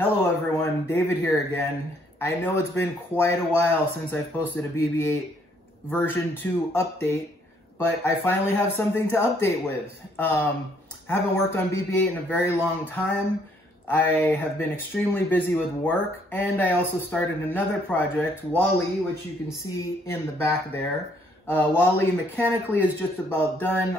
Hello everyone, David here again. I know it's been quite a while since I've posted a BB-8 version 2 update, but I finally have something to update with. Um, haven't worked on BB-8 in a very long time. I have been extremely busy with work, and I also started another project, WALL-E, which you can see in the back there. Uh, WALL-E mechanically is just about done.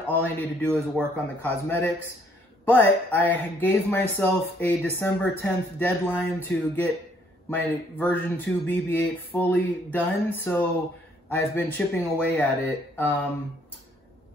All I need to do is work on the cosmetics. But I gave myself a December 10th deadline to get my version 2 BB-8 fully done, so I've been chipping away at it. Um,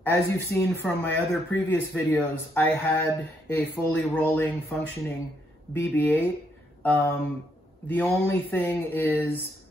as you've seen from my other previous videos, I had a fully rolling, functioning BB-8. Um, the only thing is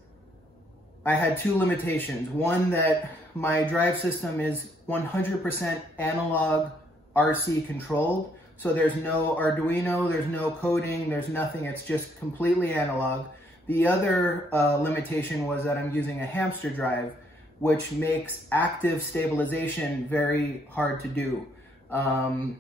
I had two limitations. One, that my drive system is 100% analog RC controlled. So there's no Arduino, there's no coding, there's nothing. It's just completely analog. The other uh, limitation was that I'm using a hamster drive, which makes active stabilization very hard to do. Um,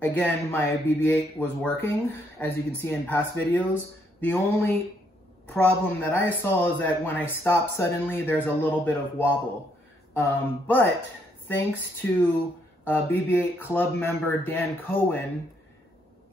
again, my BB-8 was working, as you can see in past videos. The only problem that I saw is that when I stop suddenly, there's a little bit of wobble. Um, but thanks to uh, BB-8 club member Dan Cohen.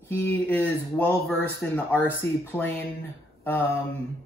He is well versed in the RC plane um,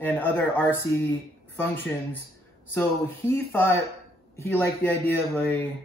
and other RC functions. So he thought he liked the idea of a,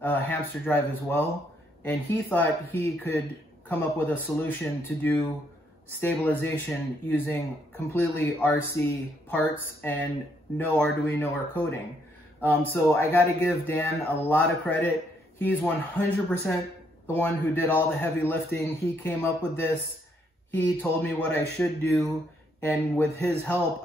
a hamster drive as well. And he thought he could come up with a solution to do stabilization using completely RC parts and no Arduino or coding. Um, so I got to give Dan a lot of credit. He's 100% the one who did all the heavy lifting. He came up with this. He told me what I should do. And with his help,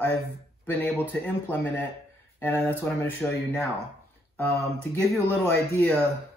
I've been able to implement it. And that's what I'm going to show you now. Um, to give you a little idea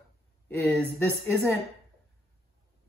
is this isn't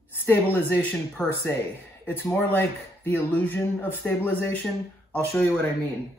stabilization per se. It's more like the illusion of stabilization. I'll show you what I mean.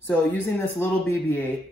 So using this little BB-8,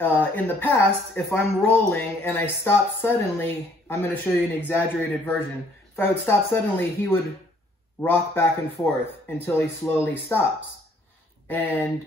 uh, in the past, if I'm rolling and I stop suddenly, I'm going to show you an exaggerated version. If I would stop suddenly, he would rock back and forth until he slowly stops. And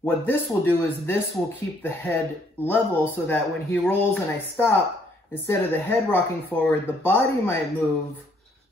what this will do is this will keep the head level so that when he rolls and I stop, instead of the head rocking forward, the body might move,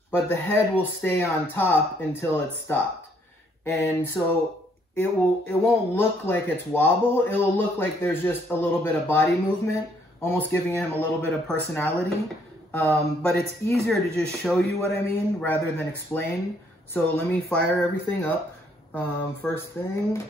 but the head will stay on top until it's stopped. And so it will it won't look like it's wobble. It'll look like there's just a little bit of body movement, almost giving him a little bit of personality. Um, but it's easier to just show you what I mean rather than explain. So let me fire everything up. Um, first thing,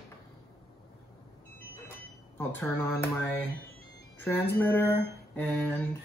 I'll turn on my transmitter and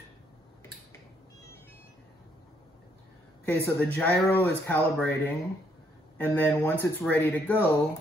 okay, so the gyro is calibrating. And then once it's ready to go,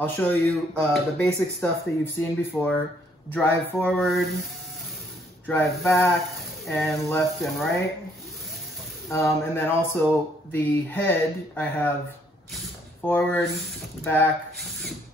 I'll show you uh, the basic stuff that you've seen before. Drive forward, drive back, and left and right. Um, and then also the head, I have forward, back,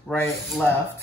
right, left.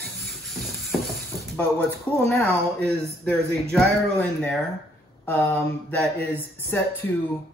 But what's cool now is there's a gyro in there um, that is set to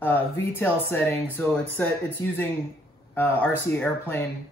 uh, V-tail setting. So it's set, it's using uh, RC airplane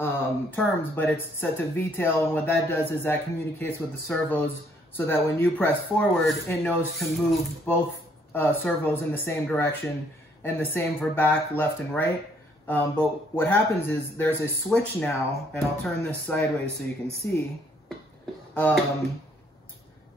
um, terms, but it's set to V-tail, and what that does is that communicates with the servos so that when you press forward, it knows to move both uh, servos in the same direction, and the same for back, left, and right. Um, but what happens is there's a switch now, and I'll turn this sideways so you can see. Um,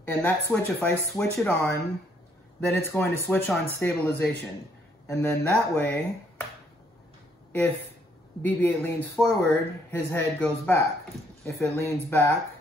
and that switch, if I switch it on, then it's going to switch on stabilization. And then that way, if BB-8 leans forward, his head goes back. If it leans back,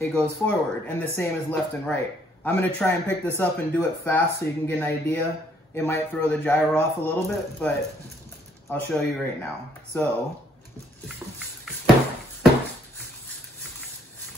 it goes forward. And the same as left and right. I'm gonna try and pick this up and do it fast so you can get an idea. It might throw the gyro off a little bit, but I'll show you right now. So,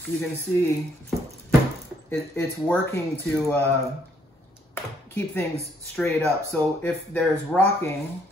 you can see it, it's working to uh, keep things straight up. So if there's rocking,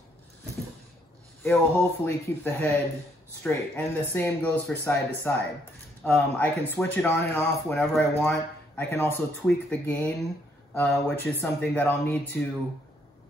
it will hopefully keep the head straight. And the same goes for side to side. Um, I can switch it on and off whenever I want. I can also tweak the gain, uh, which is something that I'll need to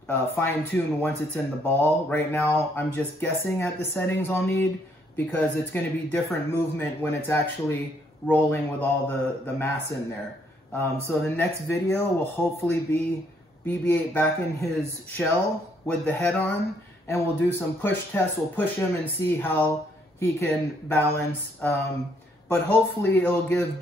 uh, fine tune once it's in the ball. Right now, I'm just guessing at the settings I'll need because it's gonna be different movement when it's actually rolling with all the, the mass in there. Um, so the next video will hopefully be BB-8 back in his shell with the head on and we'll do some push tests. We'll push him and see how he can balance. Um, but hopefully it'll give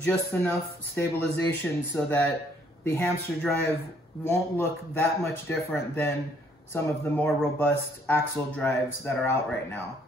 just enough stabilization so that the hamster drive won't look that much different than some of the more robust axle drives that are out right now.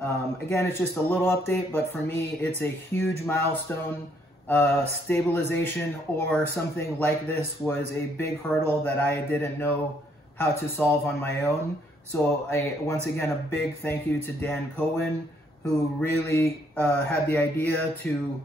Um, again, it's just a little update, but for me, it's a huge milestone. Uh, stabilization or something like this was a big hurdle that I didn't know how to solve on my own. So I, once again, a big thank you to Dan Cohen, who really uh, had the idea to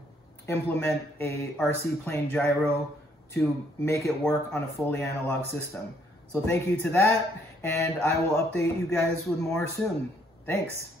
implement a RC plane gyro to make it work on a fully analog system. So thank you to that, and I will update you guys with more soon. Thanks.